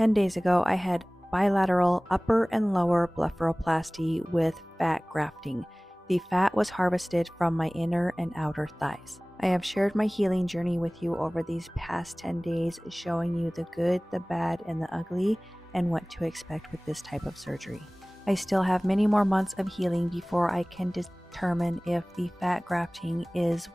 10 days ago, I had bilateral upper and lower blepharoplasty with fat grafting. The fat was harvested from my inner and outer thighs. I have shared my healing journey with you over these past 10 days, showing you the good, the bad, and the ugly, and what to expect with this type of surgery. I still have many more months of healing before I can determine if the fat grafting is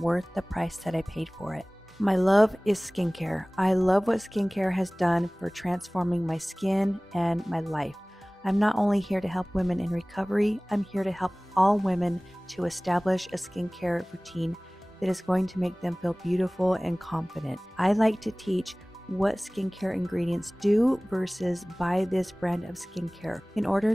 worth the price that I paid for it. My love is skincare. I love what skincare has done for transforming my skin and my life. I'm not only here to help women in recovery, I'm here to help all women to establish a skincare routine that is going to make them feel beautiful and confident. I like to teach what skincare ingredients do versus buy this brand of skincare. In order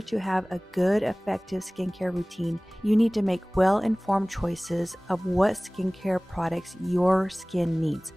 to have a good, effective skincare routine, you need to make well informed choices of what skincare products your skin needs.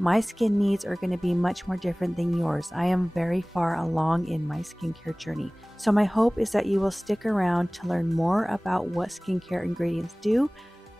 My skin needs are going to be much more different than yours. I am very far along in my skincare journey. So, my hope is that you will stick around to learn more about what skincare ingredients do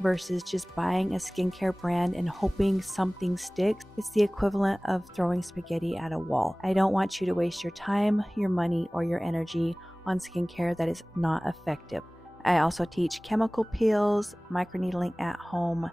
versus just buying a skincare brand and hoping something sticks. It's the equivalent of throwing spaghetti at a wall. I don't want you to waste your time, your money, or your energy on skincare that is not effective. I also teach chemical peels, microneedling at home,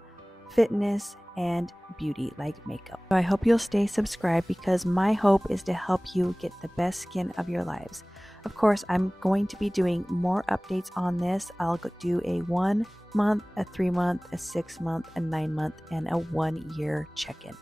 fitness, and beauty like makeup. So I hope you'll stay subscribed because my hope is to help you get the best skin of your lives. Of course, I'm going to be doing more updates on this. I'll do a one month, a three month, a six month, a nine month, and a one year check in.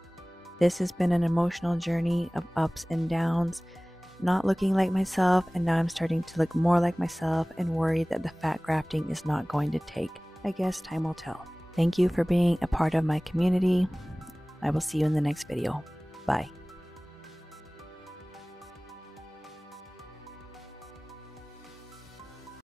This has been an emotional journey of ups and downs, not looking like myself, and now I'm starting to look more like myself and worried that the fat grafting is not going to take. I guess time will tell. Thank you for being a part of my community. I will see you in the next video. Bye.